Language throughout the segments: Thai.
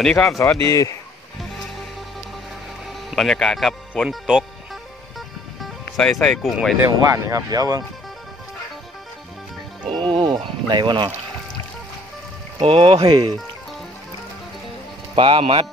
วัสดีครับสวัสดี บรรยากาศครับฝนตก ใส่ใส่กุ้งไว้เต็มบ้านนี่ครับ เดี๋ยวเบิ่งโอ้ไหนวะเนาะโอ้ยปลามัด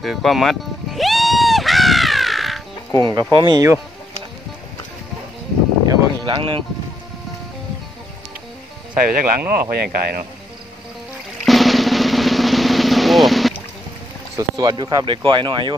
คือปลามัด กุ้งกับพ่อมีอยู่ เดี๋ยวเบิ่งอีกหลังนึง ใส่ไปจากหลังเนาะพ่อใหญ่ไก่เนาะ สดสวดอยู่ครับได้ก้อยหน่อยอยู่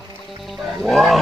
ว้าว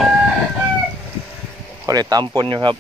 ก็ได้ตำปนอยู่ครับ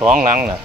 สองหลังน่ะ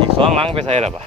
อีกสองหลังไปใส่หรอปะ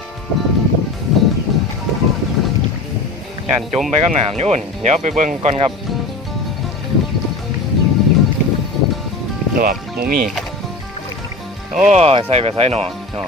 งานจมไปกับหนามอยู่นี่เดี๋ยวไปเบิ่งก่อนครับหรือว่าหมูมี่โอ้ยใส่ไปใส่หนอหนอ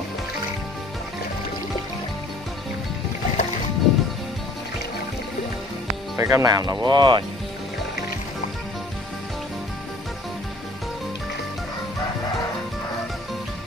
ไปกับน้ำแล้วว่า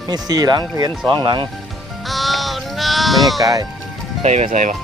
มีสี่หลังคือเห็นสองหลังไม่ใช่กายใส่ไปใส่ปะ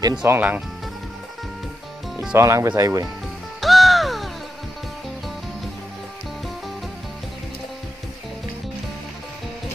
เห็นสองหลัง อีกสองหลังไปใส่เว้ย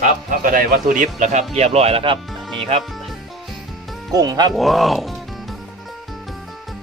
ครับครับก็ได้วัตถุดิบแล้วครับ เรียบร้อยแล้วครับ นี่ครับ กุ้งครับว้าว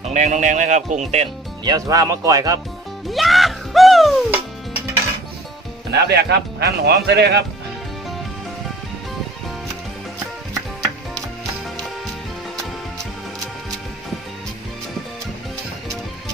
น้องแดงน้องแดงนะครับ กุ้งเต้นเดี๋ยวสภาพมาก่อยครับยาฮูน้ำแดกครับ หั่นหอมใส่เลยครับ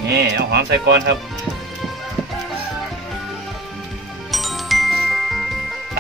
นี่เอาหอมใส่ก่อนครับ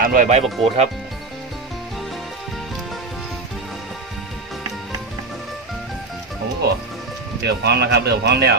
ามด้วยใบมะกรูดครับโอ้โหเดือดพร้อมแล้วครับเดือดพร้อมแล้ว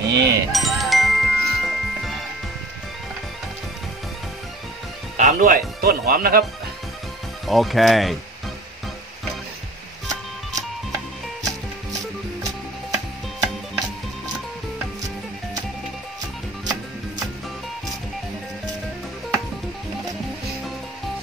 นี่ตามด้วยต้นหอมนะครับ Okay.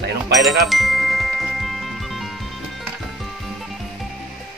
ใส่ลงไปเลยครับ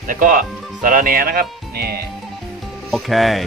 แล้วก็สาระแหน่นะครับ นี่ Okay.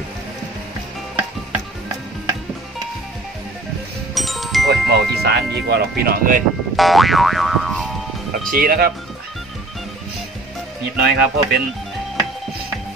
โอ้ยเมาอีสานดีกว่าหรอกพี่น้องเอ้ยผักชีนะครับ นิดหน้อยครับ เพราะเป็น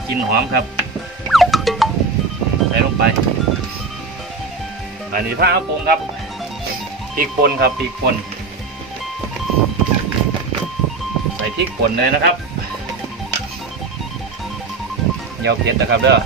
กลินหอมครับ ใส่ลงไปอันนี้ผ้าปรุงครับพริกป่นครับพริกป่น ใส่พริกป่นเลยนะครับเหนียวเผ็ดนะครับเด้อ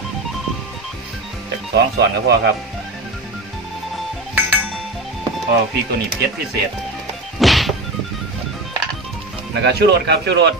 จากสองส่วนก็พอครับพอพริกตัวนี้เผ็ดพิเศษแล้วก็ชูรสครับชูรส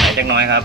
ใส่จักน้อยครับ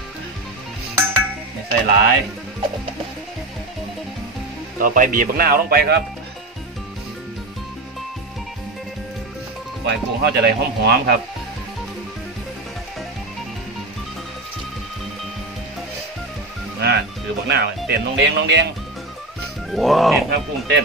ไม่ใส่หลาย ต่อไปบีบบักหน้าวลงไปครับ ไฟกุ้งเขาจะได้หอมๆครับน่าคือบักหน้าวเต้นลงเด้งลงเด้งเต้น Wow. ครับกุ้งเต้น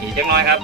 อีกจักหน้อยครับ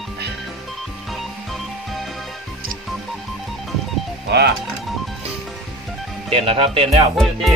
ว้าเต้นนะครับเต้นแล้วพูดอยู่ที่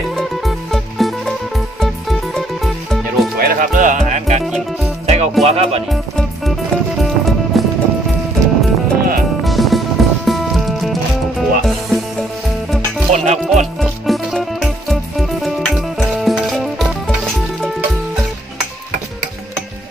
วยนะครับเด้องอาหารการกินใช้ข้าวคั่วครับอันนี้ขัวคนครับคน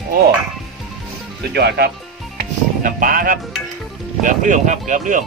โอ้สุดยอดครับน้ำปลาครับเกือบเรื่องครับเกือบเรื่อง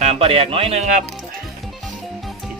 น้ำปลาแดกน้อยนึงครับ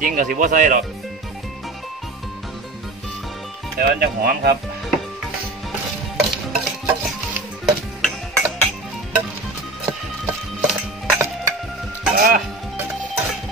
ริงกับสิบว่ใส่หรอกแต่มันจะหอมครับ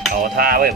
เขาท่าเว้ย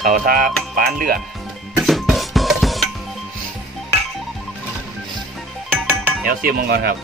เขาท่าปานเลือดเดี๋ยวเสียมมังกรครับ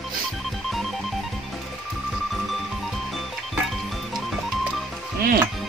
อืม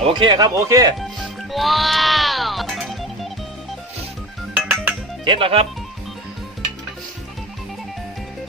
โอเคครับโอเค ว้าวเสร็จแล้วครับ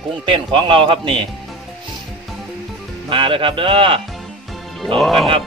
กุ้งเต้นของเราครับนี่ มาเลยครับเด้อลองกันครับ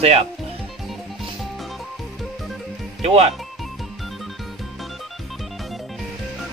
แซ่บๆจวด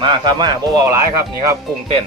มาครับมาบ่เบาหลายครับนี่ครับ กุ้งเต้น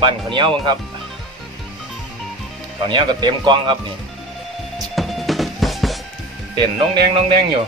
ปั่นข้าวเหนียวมั้งครับ ข้าวเหนียวก็เต็มกล่องครับนี่เต้นน้องแดงน้องแดงอยู่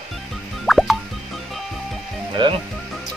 เหลือง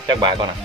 จักบาทก่อนนะ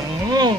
อืม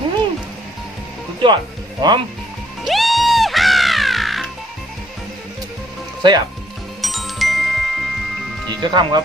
อืมสุดยอดหอมเสียบอีกก็ข้ามครับ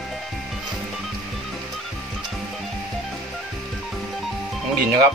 ยังดินนะครับ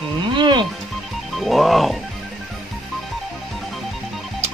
อืม Wow.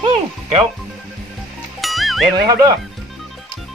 อืมแก้วเด่นเลยครับเด้อ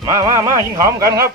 มามามายิงหอมกันครับ